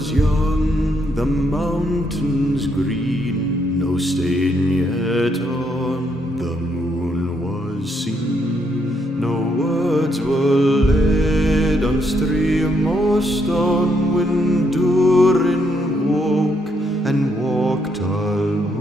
sun, the mountains green, no stain yet on the moon was seen. No words were laid on stream or stone when Durin woke and walked alone.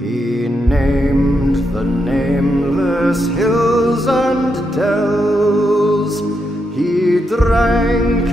He named the nameless hills and dells. He drank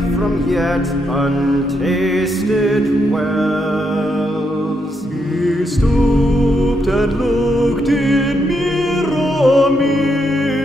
yet untasted wells. He stooped and looked in mirror, mirror,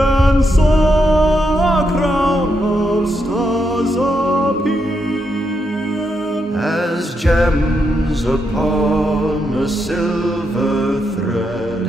and saw a crown of stars appear as gems upon a silver thread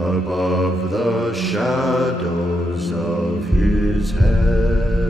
above the shadows of his head.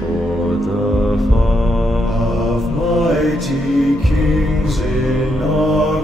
Before the fall. Of mighty kings in throned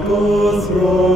and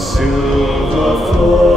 silver floor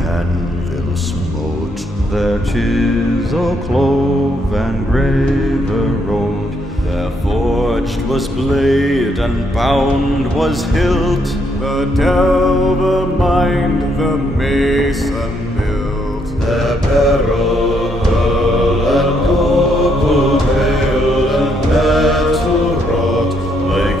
anvil smote, there chisel clove and graver wrote. There forged was blade and bound was hilt. The delver mined, the mason built. There beryl, pearl, and opal veil, and metal wrought like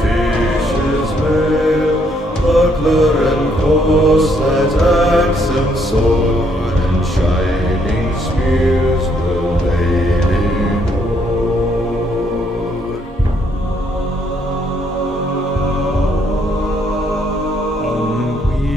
fishes' mail. Buckler and corselet, axe and sword, and shining spears will laid in hoard.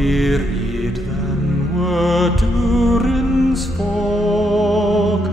Unwearied then were Durin's folk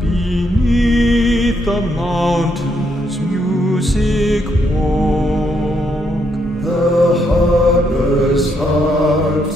beneath the mountain's music walk. The harpers harped,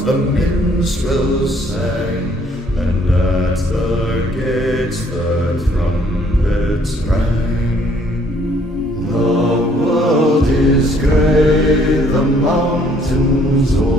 the minstrels sang, and at the gates the trumpets rang. The world is grey, the mountains old,